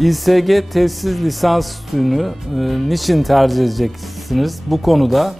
İSG tesis lisans sütünü e, niçin tercih edeceksiniz? Bu konuda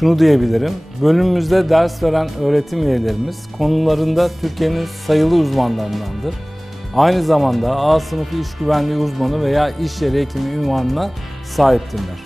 şunu diyebilirim. Bölümümüzde ders veren öğretim üyelerimiz konularında Türkiye'nin sayılı uzmanlarındandır. Aynı zamanda A sınıfı iş güvenliği uzmanı veya iş yeri hekimi ünvanına sahiptirler.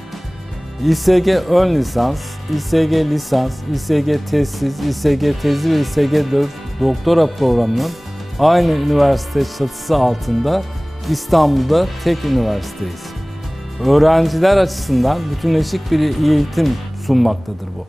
İSG ön lisans, İSG lisans, İSG tesis, İSG tezi ve İSG do- doktora programının aynı üniversite çatısı altında İstanbul'da tek üniversiteyiz. Öğrenciler açısından bütünleşik bir eğitim sunmaktadır bu.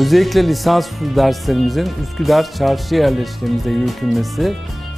Özellikle lisansüstü derslerimizin Üsküdar çarşı yerleşkemizde yürütülmesi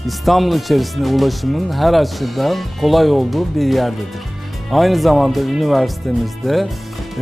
İstanbul içerisinde ulaşımın her açıdan kolay olduğu bir yerdedir. Aynı zamanda üniversitemizde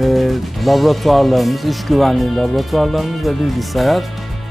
e, laboratuvarlarımız, iş güvenliği laboratuvarlarımız ve bilgisayar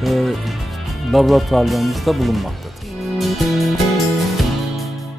e, laboratuvarlarımız da bulunmaktadır.